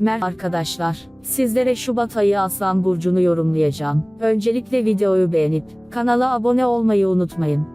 Merhaba arkadaşlar. Sizlere Şubat ayı Aslan Burcu'nu yorumlayacağım. Öncelikle videoyu beğenip kanala abone olmayı unutmayın.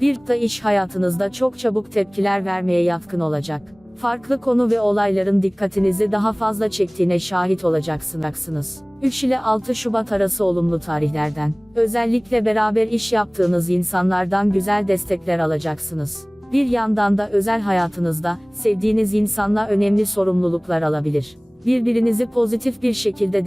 Bir da iş hayatınızda çok çabuk tepkiler vermeye yatkın olacak. Farklı konu ve olayların dikkatinizi daha fazla çektiğine şahit olacaksınız. 3 ile 6 Şubat arası olumlu tarihlerden. Özellikle beraber iş yaptığınız insanlardan güzel destekler alacaksınız. Bir yandan da özel hayatınızda sevdiğiniz insanla önemli sorumluluklar alabilir. Birbirinizi pozitif bir şekilde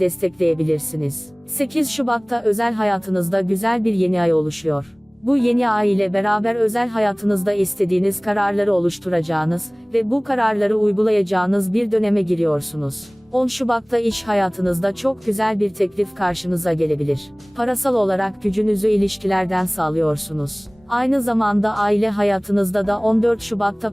destekleyebilirsiniz. 8 Şubat'ta özel hayatınızda güzel bir yeni ay oluşuyor. Bu yeni ay ile beraber özel hayatınızda istediğiniz kararları oluşturacağınız ve bu kararları uygulayacağınız bir döneme giriyorsunuz. 10 Şubat'ta iş hayatınızda çok güzel bir teklif karşınıza gelebilir. Parasal olarak gücünüzü ilişkilerden sağlıyorsunuz. Aynı zamanda aile hayatınızda da 14 Şubat'ta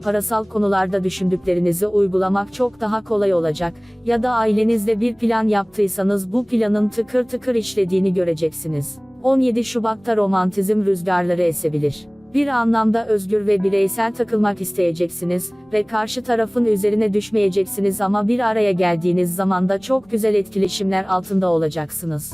parasal konularda düşündüklerinizi uygulamak çok daha kolay olacak ya da ailenizle bir plan yaptıysanız bu planın tıkır tıkır işlediğini göreceksiniz. 17 Şubat'ta romantizm rüzgarları esebilir. Bir anlamda özgür ve bireysel takılmak isteyeceksiniz ve karşı tarafın üzerine düşmeyeceksiniz ama bir araya geldiğiniz zaman da çok güzel etkileşimler altında olacaksınız.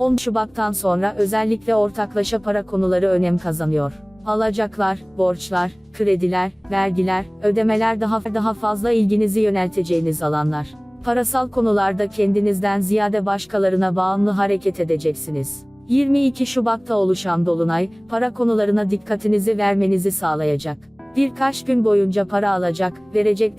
10 Şubat'tan sonra özellikle ortaklaşa para konuları önem kazanıyor. Alacaklar, borçlar, krediler, vergiler, ödemeler daha daha fazla ilginizi yönelteceğiniz alanlar. Parasal konularda kendinizden ziyade başkalarına bağımlı hareket edeceksiniz. 22 Şubat'ta oluşan dolunay, para konularına dikkatinizi vermenizi sağlayacak. Birkaç gün boyunca para alacak, verecek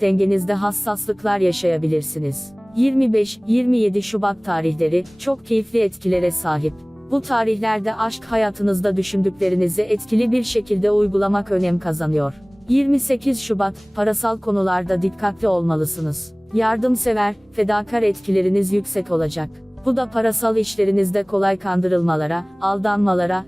dengenizde hassaslıklar yaşayabilirsiniz. 25-27 Şubat tarihleri çok keyifli etkilere sahip. Bu tarihlerde aşk hayatınızda düşündüklerinizi etkili bir şekilde uygulamak önem kazanıyor. 28 Şubat, parasal konularda dikkatli olmalısınız. Yardımsever, fedakar etkileriniz yüksek olacak. Bu da parasal işlerinizde kolay kandırılmalara, aldanmalara,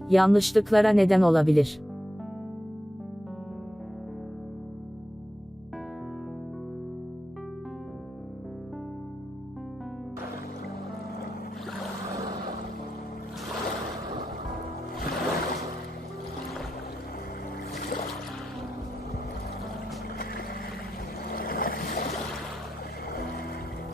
yanlışlıklara neden olabilir.